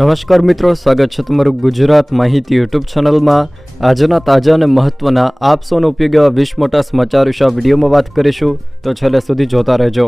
નમસ્કાર મિત્રો, સ્વાગત છે તમારું ગુજરાત માહિતી યુટ્યુબ ચેનલમાં. આજના તાજા અને મહત્વના આપસોનો ઉપયોગ એવા વીસ મોટા સમાચાર વિશે વિડીયોમાં વાત કરીશું. તો છેલ્લે સુધી જોતા રહેજો.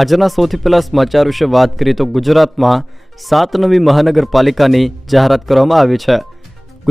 આજના સૌથી પહેલાં સમાચાર વિશે વાત કરીએ તો ગુજરાતમાં સાત નવી મહાનગરપાલિકાની જાહેરાત કરવામાં આવી છે.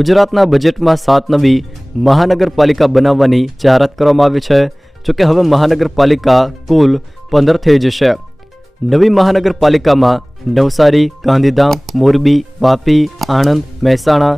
ગુજરાતના બજેટમાં સાત નવી મહાનગરપાલિકા બનાવવાની જાહેરાત કરવામાં આવી છે. જોકે હવે મહાનગરપાલિકા કુલ પંદર થઈ જશે. નવી મહાનગરપાલિકામાં નવસારી, ગાંધીધામ, મોરબી, વાપી, આણંદ, મહેસાણા,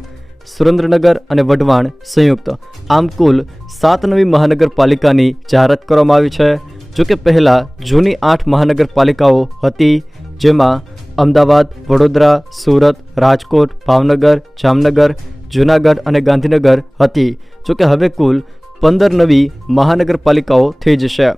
સુરેન્દ્રનગર અને વઢવાણ સંયુક્ત. આમ કુલ સાત નવી મહાનગરપાલિકાની જાહેરાત કરવામાં આવી છે. જોકે પહેલાં જૂની આઠ મહાનગરપાલિકાઓ હતી, જેમાં અમદાવાદ, વડોદરા, સુરત, રાજકોટ, ભાવનગર, જામનગર, જૂનાગઢ અને ગાંધીનગર હતી. જોકે હવે કુલ પંદર નવી મહાનગરપાલિકાઓ થઈ જશે.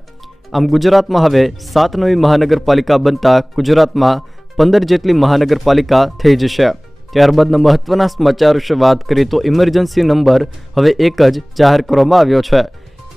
આમ ગુજરાતમાં હવે સાત નવી મહાનગરપાલિકા બનતા ગુજરાતમાં પંદર જેટલી મહાનગરપાલિકા થઈ જશે. ત્યારબાદના મહત્વના સમાચાર વિશે વાત કરીએ તો ઇમરજન્સી નંબર હવે એક જ જાહેર કરવામાં આવ્યો છે.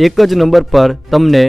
એક જ નંબર પર તમને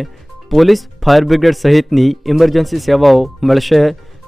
પોલીસ ફાયર બ્રિગેડ સહિતની ઇમરજન્સી સેવાઓ મળશે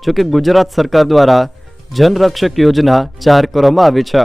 જોકે ગુજરાત સરકાર દ્વારા જનરક્ષક યોજના જાહેર કરવામાં આવી છે.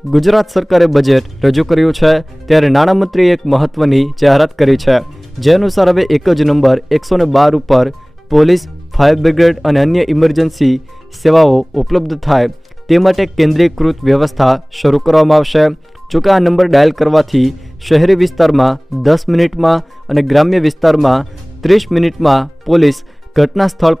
ગુજરાત સરકારે બજેટ રજૂ કર્યું છે, ત્યારે નાણામંત્રીએ એક મહત્વની જાહેરાત કરી છે. જે અનુસાર હવે એક જ નંબર, એકસો બાર ઉપર પોલીસ, ફાયર બ્રિગેડ અને અન્ય ઇમરજન્સી સેવાઓ ઉપલબ્ધ થાય તે માટે કેન્દ્રીયકૃત વ્યવસ્થા શરૂ કરવામાં આવશે. જોકે આ નંબર ડાયલ કરવાથી શહેરી વિસ્તારમાં દસ મિનિટમાં અને ગ્રામ્ય વિસ્તારમાં ત્રીસ મિનિટમાં પોલીસ ઘટના સ્થળ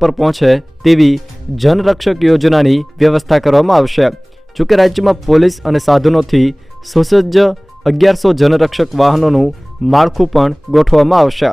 પર પહોંચે તેવી જનરક્ષક યોજનાની વ્યવસ્થા કરવામાં આવશે. જોકે રાજ્યમાં પોલીસ અને સાધનોથી સુસજ્જ અગિયારસો જનરક્ષક વાહનોનું માળખું પણ ગોઠવવામાં આવશે.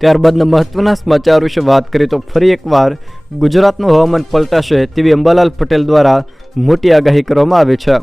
ત્યારબાદના મહત્વના સમાચાર વિશે વાત કરીએ તો ફરી એકવાર ગુજરાતનું હવામાન પલટાશે તેવી અંબાલાલ પટેલ દ્વારા મોટી આગાહી કરવામાં આવી છે.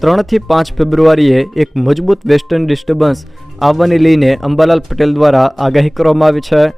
ત્રણથી પાંચ ફેબ્રુઆરીએ એક મજબૂત વેસ્ટર્ન ડિસ્ટર્બન્સ આવવાની લઈને અંબાલાલ પટેલ દ્વારા આગાહી કરવામાં આવી છે.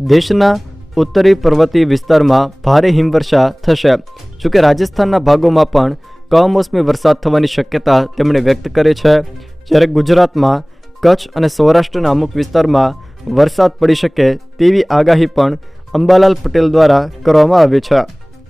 દેશના ઉત્તરી પર્વતીય વિસ્તારમાં ભારે હિમવર્ષા થશે. જોકે રાજસ્થાનના ભાગોમાં પણ કમોસમી વરસાદ થવાની શક્યતા તેમણે વ્યક્ત કરી છે. જ્યારે ગુજરાતમાં કચ્છ અને સૌરાષ્ટ્રના અમુક વિસ્તારમાં વરસાદ પડી શકે તેવી આગાહી પણ અંબાલાલ પટેલ દ્વારા કરવામાં આવી છે.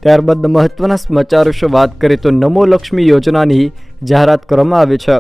ત્યારબાદ મહત્વના સમાચાર વિશે વાત કરીએ તો નમો લક્ષ્મી યોજનાની જાહેરાત કરવામાં આવી છે.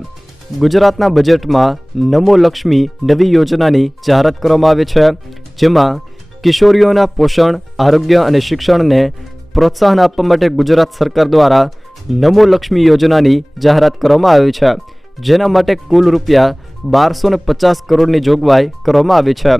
ગુજરાતના બજેટમાં નમો લક્ષ્મી નવી યોજનાની જાહેરાત કરવામાં આવી છે, જેમાં કિશોરીઓના પોષણ, આરોગ્ય અને શિક્ષણને પ્રોત્સાહન આપવા માટે ગુજરાત સરકાર દ્વારા નમો લક્ષ્મી યોજનાની જાહેરાત કરવામાં આવી છે. જેના માટે કુલ રૂપિયા બારસો ને પચાસ કરોડની જોગવાઈ કરવામાં આવી છે.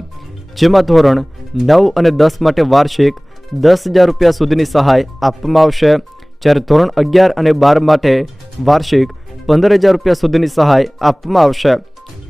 જેમાં ધોરણ નવ અને દસ માટે વાર્ષિક દસ હજાર રૂપિયા સુધીની સહાય આપવામાં આવશે. જ્યારે ધોરણ અગિયાર અને બાર માટે વાર્ષિક પંદર હજાર રૂપિયા સુધીની સહાય આપવામાં આવશે.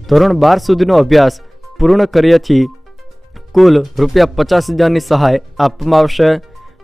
ધોરણ બાર સુધીનો અભ્યાસ પૂર્ણ કર્યાથી કુલ રૂપિયા પચાસ હજારની સહાય આપવામાં આવશે.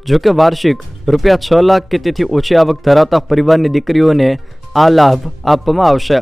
જોકે વાર્ષિક રૂપિયા છ લાખ કે તેથી ઓછી આવક ધરાવતા પરિવારની દીકરીઓને આ લાભ આપવામાં આવશે.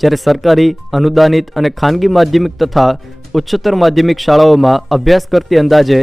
જ્યારે સરકારી, અનુદાનિત અને ખાનગી માધ્યમિક તથા ઉચ્ચતર માધ્યમિક શાળાઓમાં અભ્યાસ કરતી અંદાજે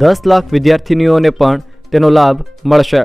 દસ લાખ વિદ્યાર્થીનીઓને પણ તેનો લાભ મળશે.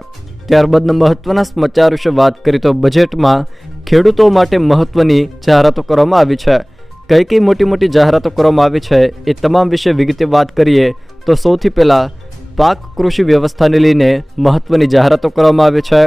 ત્યારબાદના મહત્વના સમાચાર વિશે વાત કરીએ તો બજેટમાં ખેડૂતો માટે મહત્વની જાહેરાતો કરવામાં આવી છે. કઈ કઈ મોટી મોટી જાહેરાતો કરવામાં આવી છે એ તમામ વિશે વિગતે વાત કરીએ તો સૌથી પહેલાં પાક કૃષિ વ્યવસ્થાને લઈને મહત્વની જાહેરાતો કરવામાં આવી છે.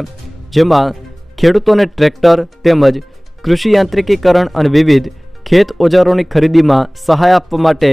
જેમાં ખેડૂતોને ટ્રેક્ટર તેમજ કૃષિ યાંત્રિકીકરણ અને વિવિધ ખેત ઓજારોની ખરીદીમાં સહાય આપવા માટે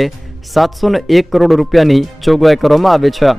સાતસો એક કરોડ રૂપિયાની જોગવાઈ કરવામાં આવી છે.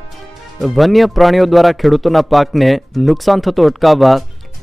વન્ય પ્રાણીઓ દ્વારા ખેડૂતોના પાકને નુકસાન થતું અટકાવવા,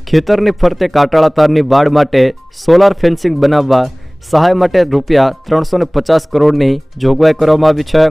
ખેતરની ફરતે કાટાળા તારની વાડ માટે સોલાર ફેન્સિંગ બનાવવા સહાય માટે રૂપિયા ત્રણસો પચાસ કરોડની જોગવાઈ કરવામાં આવી છે.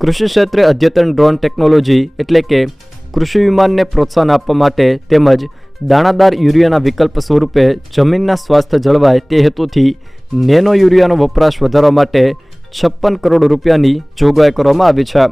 કૃષિ ક્ષેત્રે અદ્યતન ડ્રોન ટેકનોલોજી એટલે કે કૃષિ વિમાનને પ્રોત્સાહન આપવા માટે તેમજ દાણાદાર યુરિયાના વિકલ્પ સ્વરૂપે જમીનના સ્વાસ્થ્ય જળવાય તે હેતુથી નેનો યુરિયાનો વપરાશ વધારવા માટે છપ્પન કરોડ રૂપિયાની જોગવાઈ કરવામાં આવી છે.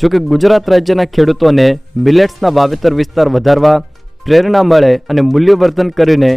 જોકે ગુજરાત રાજ્યના ખેડૂતોને મિલેટ્સના વાવેતર વિસ્તાર વધારવા, પ્રેરણા મળે અને મૂલ્યવર્ધન કરીને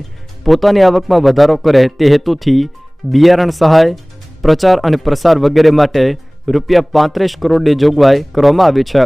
પોતાની આવકમાં વધારો કરે તે હેતુથી બિયારણ સહાય, પ્રચાર અને પ્રસાર વગેરે માટે રૂપિયા પાંત્રીસ કરોડની જોગવાઈ કરવામાં આવી છે.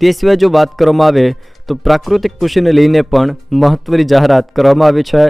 તે સિવાય જો વાત કરવામાં આવે તો પ્રાકૃતિક કૃષિને લઈને પણ મહત્વની જાહેરાત કરવામાં આવી છે,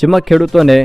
જેમાં ખેડૂતોને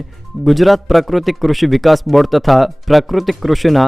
ગુજરાત પ્રાકૃતિક કૃષિ વિકાસ બોર્ડ તથા પ્રાકૃતિક કૃષિના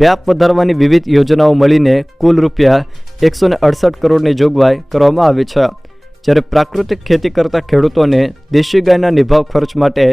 વ્યાપ વધારવાની વિવિધ યોજનાઓ મળીને કુલ રૂપિયા એકસો અડસઠ કરોડની જોગવાઈ કરવામાં આવી છે. જ્યારે પ્રાકૃતિક ખેતી કરતા ખેડૂતોને દેશી ગાયના નિભાવ ખર્ચ માટે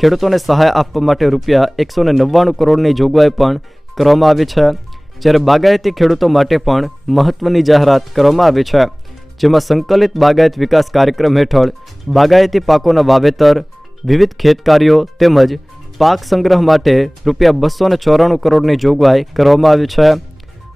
ખેડૂતોને સહાય આપવા માટે રૂપિયા એકસો નવ્વાણું કરોડની જોગવાઈ પણ કરવામાં આવી છે. જ્યારે બાગાયતી ખેડૂતો માટે પણ મહત્ત્વની જાહેરાત કરવામાં આવી છે. જેમાં સંકલિત બાગાયત વિકાસ કાર્યક્રમ હેઠળ બાગાયતી પાકોના વાવેતર, વિવિધ ખેત તેમજ પાક સંગ્રહ માટે રૂપિયા બસો ને ચોરાણું કરોડની જોગવાઈ કરવામાં આવી છે.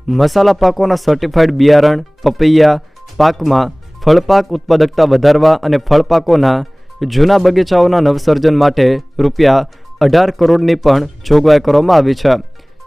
મસાલા પાકોના સર્ટિફાઈડ બિયારણ, પપૈયા, પાકમાં ફળપાક ઉત્પાદકતા વધારવા અને ફળપાકોના જૂના બગીચાઓના નવસર્જન માટે રૂપિયા અઢાર કરોડની પણ જોગવાઈ કરવામાં આવી છે.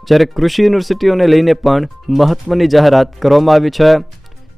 જ્યારે કૃષિ યુનિવર્સિટીઓને લઈને પણ મહત્ત્વની જાહેરાત કરવામાં આવી છે.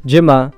જેમાં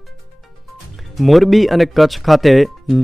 મોરબી અને કચ્છ ખાતે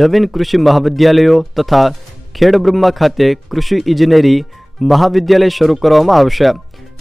નવીન કૃષિ મહાવિદ્યાલયો તથા ખેડબ્રહ્મા ખાતે કૃષિ ઇજનેરી મહાવિદ્યાલય શરૂ કરવામાં આવશે.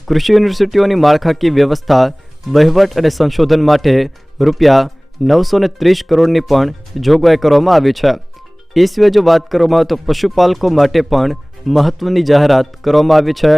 કૃષિ યુનિવર્સિટીઓની માળખાકીય વ્યવસ્થા, વહીવટ અને સંશોધન માટે રૂપિયા નવસો ને ત્રીસ કરોડની પણ જોગવાઈ કરવામાં આવી છે. એ સિવાય જો વાત કરવામાં આવે તો પશુપાલકો માટે પણ મહત્ત્વની જાહેરાત કરવામાં આવી છે,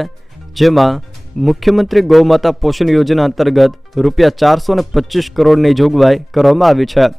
જેમાં મુખ્યમંત્રી ગૌમાતા પોષણ યોજના અંતર્ગત રૂપિયા ચારસો ને પચીસ કરોડની જોગવાઈ કરવામાં આવી છે.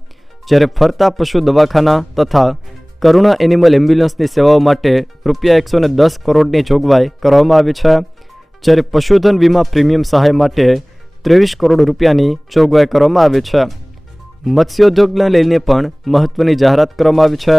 જ્યારે ફરતા પશુ દવાખાના તથા કરુણા એનિમલ એમ્બ્યુલન્સની સેવાઓ માટે રૂપિયા એકસો ને દસ કરોડની જોગવાઈ કરવામાં આવી છે. જ્યારે પશુધન વીમા પ્રીમિયમ સહાય માટે ત્રેવીસ કરોડ રૂપિયાની જોગવાઈ કરવામાં આવી છે. મત્સ્યોદ્યોગને લઈને પણ મહત્ત્વની જાહેરાત કરવામાં આવી છે.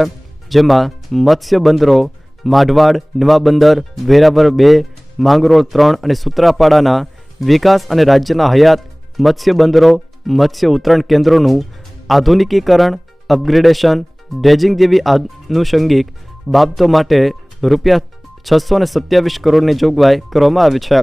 જેમાં મત્સ્ય બંદરો, માઢવાડ નવા બંદર વેરાવર બે, માંગરોળ ત્રણ અને સૂત્રાપાડાના વિકાસ અને રાજ્યના હયાત મત્સ્ય બંદરો, મત્સ્ય ઉતરણ કેન્દ્રોનું આધુનિકીકરણ, અપગ્રેડેશન ડ્રેજિંગ જેવી આનુષંગિક બાબતો માટે રૂપિયા છસો ને સત્યાવીસ કરોડની જોગવાઈ કરવામાં આવી છે.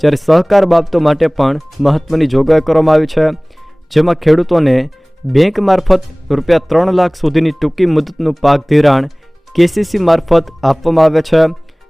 જ્યારે સહકાર બાબતો માટે પણ મહત્ત્વની જોગવાઈ કરવામાં આવી છે. જેમાં ખેડૂતોને બેંક મારફત રૂપિયા ત્રણ લાખ સુધીની ટૂંકી મુદતનું પાક ધિરાણ કેસીસી મારફત આપવામાં આવે છે.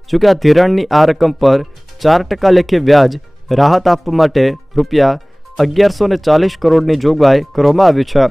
જોકે આ ધિરાણની આ રકમ પર ચાર ટકા લેખે વ્યાજ રાહત આપવા માટે રૂપિયા અગિયારસો ચાલીસ કરોડની જોગવાઈ કરવામાં આવી છે.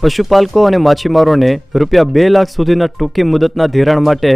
પશુપાલકો અને માછીમારોને રૂપિયા બે લાખ સુધીના ટૂંકી મુદતના ધિરાણ માટે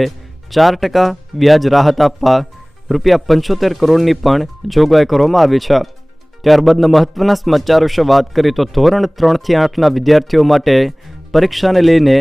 ચાર ટકા વ્યાજ રાહત આપવા રૂપિયા પંચોતેર કરોડની પણ જોગવાઈ કરવામાં આવી છે. ત્યારબાદના મહત્ત્વના સમાચાર વિશે વાત કરીએ તો ધોરણ ત્રણથી આઠના વિદ્યાર્થીઓ માટે પરીક્ષાને લઈને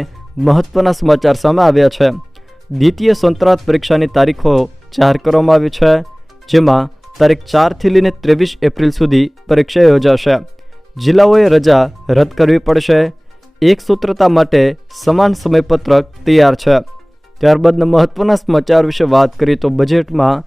મહત્ત્વના સમાચાર સામે આવ્યા છે. દ્વિતીય સંતરાત પરીક્ષાની તારીખો જાહેર કરવામાં આવી છે, જેમાં તારીખ ચારથી લઈને ત્રેવીસ એપ્રિલ સુધી પરીક્ષા યોજાશે. જિલ્લાઓએ રજા રદ કરવી પડશે એક સૂત્રતા માટે સમાન સમયપત્રક તૈયાર છે. ત્યારબાદના મહત્ત્વના સમાચાર વિશે વાત કરીએ તો બજેટમાં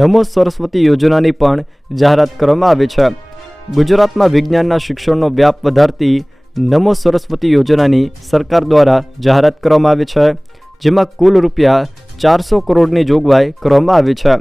નમો સરસ્વતી યોજનાની પણ જાહેરાત કરવામાં આવી છે. ગુજરાતમાં વિજ્ઞાનના શિક્ષણનો વ્યાપ વધારતી નમો સરસ્વતી યોજનાની સરકાર દ્વારા જાહેરાત કરવામાં આવી છે. જેમાં કુલ રૂપિયા ચારસો કરોડની જોગવાઈ કરવામાં આવી છે.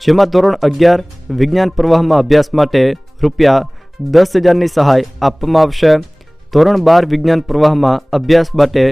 જેમાં ધોરણ અગિયાર વિજ્ઞાન પ્રવાહમાં અભ્યાસ માટે રૂપિયા દસ હજારની સહાય આપવામાં આવશે. ધોરણ બાર વિજ્ઞાન પ્રવાહમાં અભ્યાસ માટે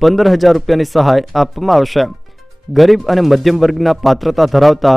પંદર હજાર રૂપિયાની સહાય આપવામાં આવશે. ગરીબ અને મધ્યમ વર્ગના પાત્રતા ધરાવતા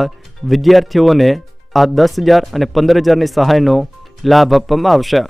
વિદ્યાર્થીઓને આ દસ હજાર અને પંદર હજારની સહાયનો લાભ આપવામાં આવશે.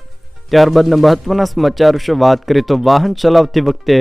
ત્યારબાદના મહત્ત્વના સમાચાર વિશે વાત કરીએ તો વાહન ચલાવતી વખતે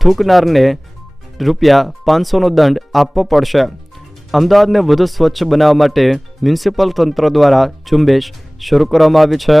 થૂકનારને રૂપિયા પાંચસોનો દંડ આપવો પડશે. અમદાવાદને વધુ સ્વચ્છ બનાવવા માટે મ્યુનિસિપલ તંત્ર દ્વારા ઝુંબેશ શરૂ કરવામાં આવી છે.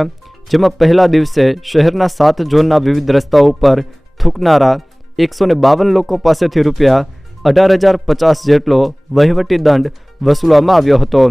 જેમાં પહેલા દિવસે શહેરના સાત ઝોનના વિવિધ રસ્તાઓ ઉપર થૂકનારા એકસો બાવન લોકો પાસેથી રૂપિયા અઢાર હજાર પચાસ જેટલો વહીવટી દંડ વસૂલવામાં આવ્યો હતો.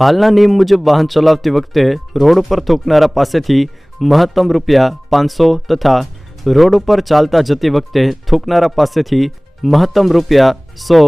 હાલના નિયમ મુજબ વાહન ચલાવતી વખતે રોડ ઉપર થૂકનારા પાસેથી મહત્તમ રૂપિયા પાંચસો તથા રોડ ઉપર ચાલતા જતી વખતે થૂકનારા પાસેથી મહત્તમ રૂપિયા સો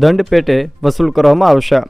દંડ પેટે વસૂલ કરવામાં આવશે.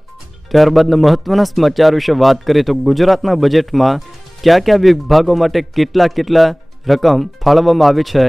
ત્યારબાદના મહત્ત્વના સમાચાર વિશે વાત કરીએ તો ગુજરાતના બજેટમાં કયા કયા વિભાગો માટે કેટલા કેટલા રકમ ફાળવવામાં આવી છે,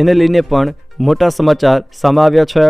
એને લઈને પણ મોટા સમાચાર સામે આવ્યા છે.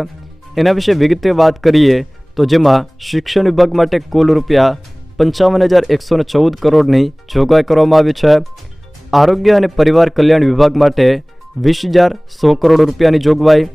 એના વિશે વિગતે વાત કરીએ તો જેમાં શિક્ષણ વિભાગ માટે કુલ રૂપિયા પંચાવન હજાર એકસો ચૌદ કરોડની જોગવાઈ કરવામાં આવી છે. આરોગ્ય અને પરિવાર કલ્યાણ વિભાગ માટે વીસ હજાર સો કરોડ રૂપિયાની જોગવાઈ.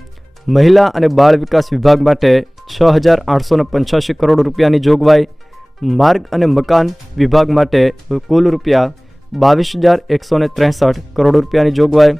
મહિલા અને બાળ વિકાસ વિભાગ માટે છ હજાર આઠસો પંચ્યાસી કરોડ રૂપિયાની જોગવાઈ. માર્ગ અને મકાન વિભાગ માટે કુલ રૂપિયા બાવીસ હજાર એકસો ને ત્રેસઠ કરોડ રૂપિયાની જોગવાઈ.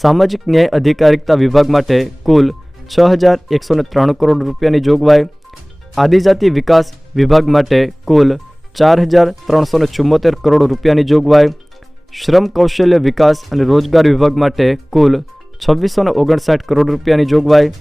સામાજિક ન્યાય અધિકારિકતા વિભાગ માટે કુલ છ હજાર એકસો ને ત્રણ કરોડ રૂપિયાની જોગવાઈ. આદિજાતિ વિકાસ વિભાગ માટે કુલ ચાર હજાર ત્રણસો ને ચુમ્મોતેર કરોડ રૂપિયાની જોગવાઈ. શ્રમ કૌશલ્ય વિકાસ અને રોજગાર વિભાગ માટે કુલ છવ્વીસો ને ઓગણસાઠ કરોડ રૂપિયાની જોગવાઈ.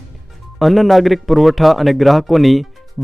અન્ન નાગરિક પુરવઠા અને ગ્રાહકોની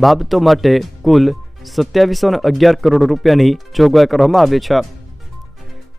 બાબતો માટે કુલ સત્યાવીસો અગિયાર કરોડ રૂપિયાની જોગવાઈ કરવામાં આવી છે.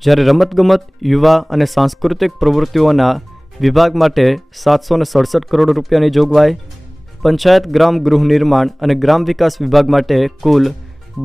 જ્યારે રમતગમત, યુવા અને સાંસ્કૃતિક પ્રવૃત્તિઓના વિભાગ માટે સાતસો સડસઠ કરોડ રૂપિયાની જોગવાઈ, પંચાયત ગ્રામ ગૃહ નિર્માણ અને ગ્રામ વિકાસ વિભાગ માટે કુલ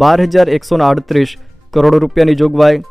બાર હજાર એકસો આડત્રીસ કરોડ રૂપિયાની જોગવાઈ.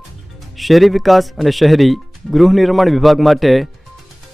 શહેરી વિકાસ અને શહેરી ગૃહ નિર્માણ વિભાગ માટે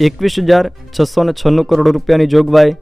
એકવીસ હજાર છસો છન્નું કરોડ રૂપિયાની જોગવાઈ.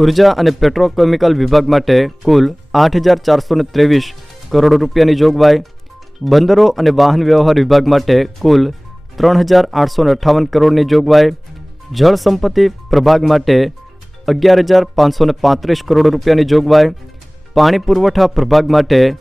ઊર્જા અને પેટ્રોકેમિકલ વિભાગ માટે કુલ આઠ હજાર ચારસો ત્રેવીસ કરોડ રૂપિયાની જોગવાઈ. બંદરો અને વાહન વ્યવહાર વિભાગ માટે કુલ ત્રણ હજાર આઠસો અઠ્ઠાવન કરોડની જોગવાઈ. જળ સંપત્તિ પ્રભાગ માટે અગિયાર હજાર પાંચસો પાંત્રીસ કરોડ રૂપિયાની જોગવાઈ. પાણી પુરવઠા પ્રભાગ માટે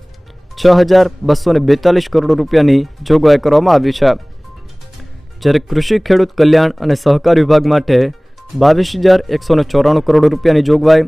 છ હજાર બસો બેતાલીસ કરોડ રૂપિયાની જોગવાઈ કરવામાં આવી છે. જ્યારે કૃષિ, ખેડૂત કલ્યાણ અને સહકાર વિભાગ માટે બાવીસ હજાર એકસો ચોરાણું કરોડ રૂપિયાની જોગવાઈ.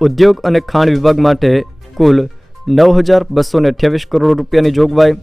ઉદ્યોગ અને ખાણ વિભાગ માટે કુલ નવ હજાર બસો અઠ્યાવીસ કરોડ રૂપિયાની જોગવાઈ.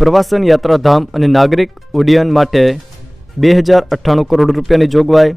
પ્રવાસન યાત્રાધામ અને નાગરિક ઉડ્ડયન માટે બે હજાર અઠ્ઠાણું કરોડ રૂપિયાની જોગવાઈ.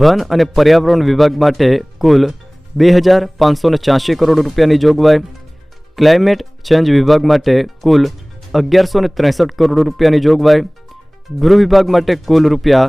વન અને પર્યાવરણ વિભાગ માટે કુલ બે હજાર પાંચસો છ્યાસી કરોડ રૂપિયાની જોગવાઈ. ક્લાઇમેટ ચેન્જ વિભાગ માટે કુલ અગિયારસો ત્રેસઠ કરોડ રૂપિયાની જોગવાઈ. ગૃહ વિભાગ માટે કુલ રૂપિયા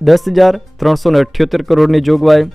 દસ હજાર ત્રણસો અઠ્યોતેર કરોડની જોગવાઈ.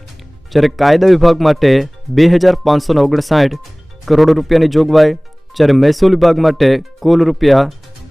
જ્યારે કાયદા વિભાગ માટે બે હજાર પાંચસો ને ઓગણસાઠ કરોડ રૂપિયાની જોગવાઈ, જ્યારે મહેસૂલ વિભાગ માટે કુલ રૂપિયા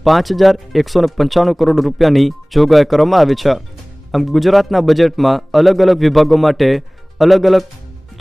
પાંચ હજાર એકસો ને પંચાણું કરોડ રૂપિયાની જોગવાઈ કરવામાં આવી છે. આમ ગુજરાતના બજેટમાં અલગ અલગ વિભાગો માટે અલગ અલગ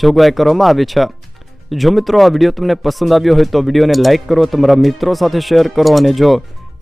જોગવાઈ કરવામાં આવી છે. જો મિત્રો આ વીડિયો તમને પસંદ આવ્યો હોય તો વિડીયોને લાઇક કરો, તમારા મિત્રો સાથે શેર કરો અને જો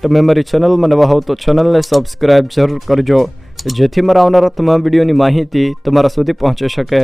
તમે મારી ચેનલમાં નવા હો તો ચેનલને સબસ્ક્રાઈબ જરૂર કરજો, જેથી મારા આવનારા તમામ વિડીયોની માહિતી તમારા સુધી પહોંચી શકે.